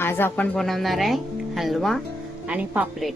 आज आपण बनवणार आहे हलवा आणि पापलेट.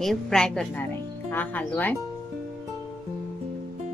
हे फ्राय करणार आहे. हा हलवा आहे.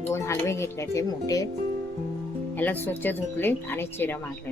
दोन हलवे घेतले ते मोठे. ह्याला स्वच्छ धुतले आणि चिरा मारले.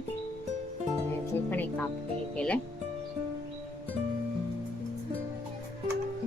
यातून पण एक आपण हे केलंय.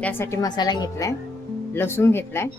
त्यासाठी मसाला घेतलाय. लसूण घेतलाय.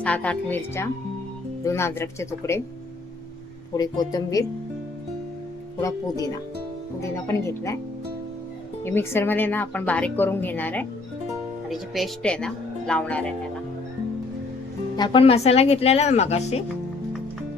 सात आठ मिरच्या दोन अद्रकचे तुकडे थोडी कोथिंबीर थोडा पुदिना. पुदिना पण घेतलाय. हे मिक्सरमध्ये ना आपण बारीक करून घेणार आहे. आणि जी पेस्ट आहे ना लावणार आहे त्याला. आपण मसाला घेतलेला ना मगाशी.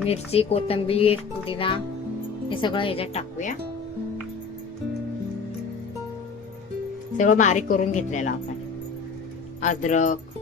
मिरची कोथिंबीर पुदिना हे सगळं ह्याच्यात टाकूया. सगळं बारीक करून घेतलेलं आपण. अद्रक.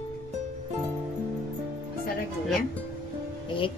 मसाला घेऊया. एक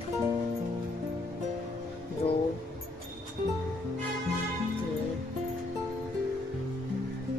दोन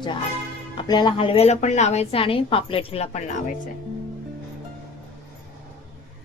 चार आपल्याला हलव्याला पण लावायचं आणि पापलेटला पण लावायचं आहे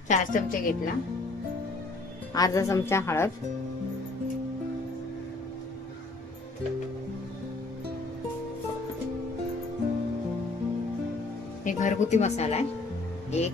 चार चमचे घेतला. अर्धा चमचा हळद. हे घरगुती मसाला आहे. एक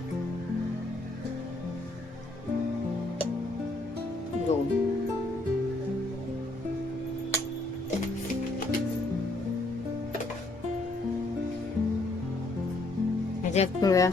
Дякую.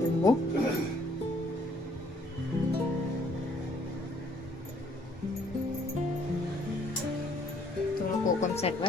Любов. Tumuko konserva.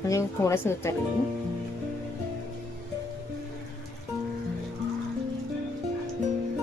Kaya kura sa utak niyo.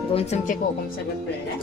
Gawin sa mche ko konserva pala.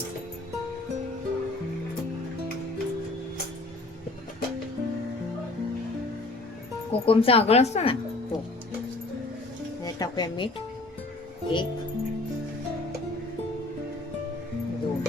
Kukumsa agulas na na. टाकूया मीठ एक. दोन.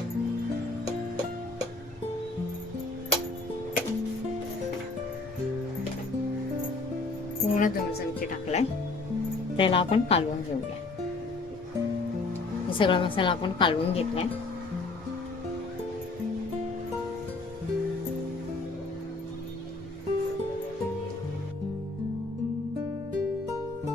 पूर्ण दोन चमचे टाकलाय. त्याला आपण कालवून घेऊया सगळा मसाला आपण कालवून घेतलाय.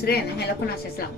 दुसरे आहे ना ह्याला पण असेच लावू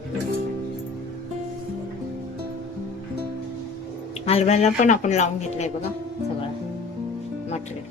हलव्याला पण आपण लावून घेतलंय बघा सगळं मटेरियल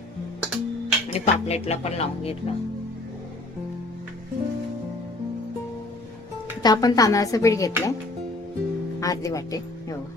आणि पापलेटला पण लावून घेतलं आता आपण तांदळाचं पीठ घेतलंय अर्धी वाटे हे बघा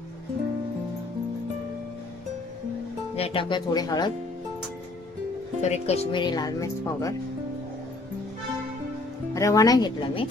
यात टाकूया थोडी हळद तर एक लाल मिर्च पावडर रवा नाही घेतला मी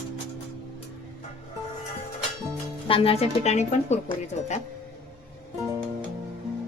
तांदळाच्या पिठाने पण कुरकुरीत होतात.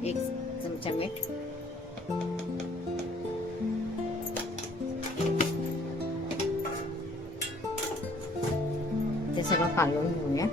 एक चमचा मीठ. ते सगळं कालवून घेऊया.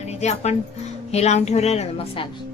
आणि जे आपण हे लावून ठेवलेलं ना मसाला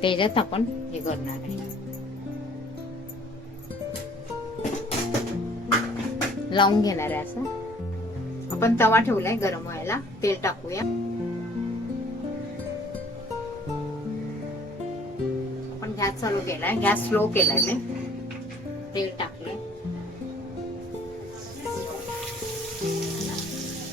त्याच्यात आपण हे करणार आहे. लावून घेणार आहे असं. आपण तवा ठेवलाय गरम व्हायला. तेल टाकूया. आपण गॅस चालू केलाय. गॅस स्लो केलाय मी. तेल टाकले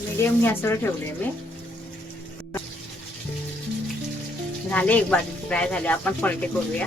मीडियम गॅसवर ठेवले मी. झाले एक बाजू फ्राय झाले. आपण पलटे करूया.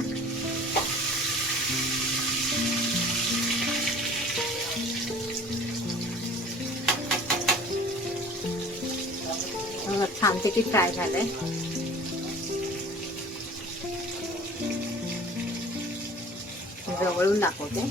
छानपैकी फ्राय झालंय? जवळून दाखवते.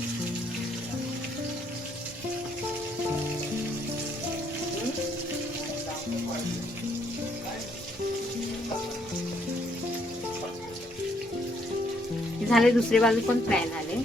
झाले दुसरी बाजू पण फ्राय झाले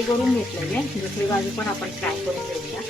ते करून घेतलेले दुसरी बाजू पण आपण फ्राय करून घेऊया.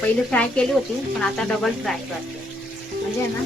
पहिले फ्राय केली होती पण आता डबल फ्राय करते. म्हणजे ना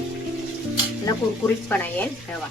तिला कुरकुरीतपणा येईल हवा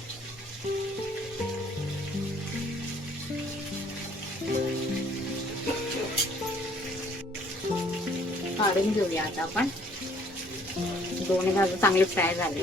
काढून घेऊया आता आपण. दोन्ही बाजू चांगले फ्राय झाले.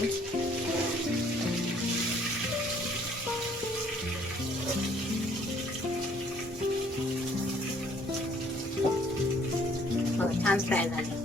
छान फ्राय झाले.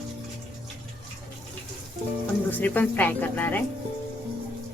पण दुसरी पण फ्राय करणार आहे.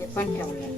ते पण ठेवूया.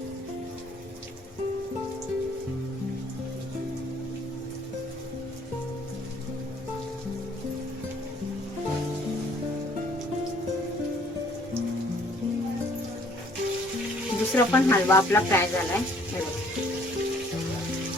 दुसरा पण हलवा आपला फ्राय झालाय.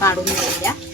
काढून घेऊया.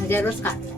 हजारोच काढला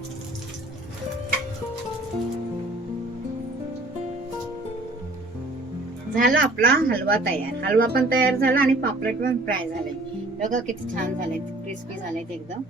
झाला आपला हलवा तयार. हलवा पण तयार झाला आणि पापलेट पण फ्राय झाले. बघा किती छान झालेत क्रिस्पी झालेत एकदम.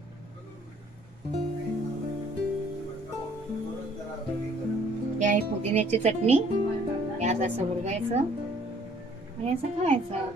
ही आहे पुदिन्याची चटणी. यात असं बुडवायचं आणि असं खायचं.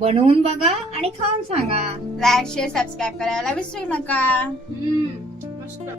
बनवून बघा आणि खाऊन सांगा लाईक शेअर सबस्क्राईब करायला विसरू नका हम्म. मस्त